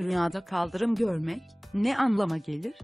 Rüyada kaldırım görmek ne anlama gelir?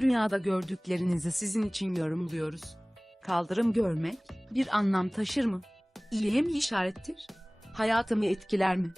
Rüyada gördüklerinizi sizin için yorumluyoruz. Kaldırım görmek bir anlam taşır mı? İyiye mi işarettir? Hayatımı etkiler mi?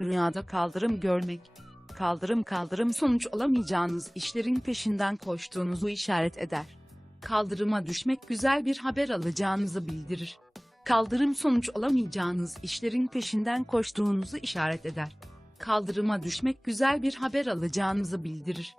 Rüyada kaldırım görmek kaldırım kaldırım sonuç olamayacağınız işlerin peşinden koştuğunuzu işaret eder. Kaldırıma düşmek güzel bir haber alacağınızı bildirir. Kaldırım sonuç olamayacağınız işlerin peşinden koştuğunuzu işaret eder. Kaldırıma düşmek güzel bir haber alacağınızı bildirir.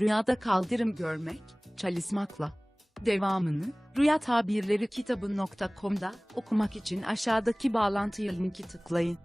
Rüyada kaldırım görmek, çalışmakla. Devamını, Rüya Tabirleri kitabı.com'da okumak için aşağıdaki bağlantıya linki tıklayın.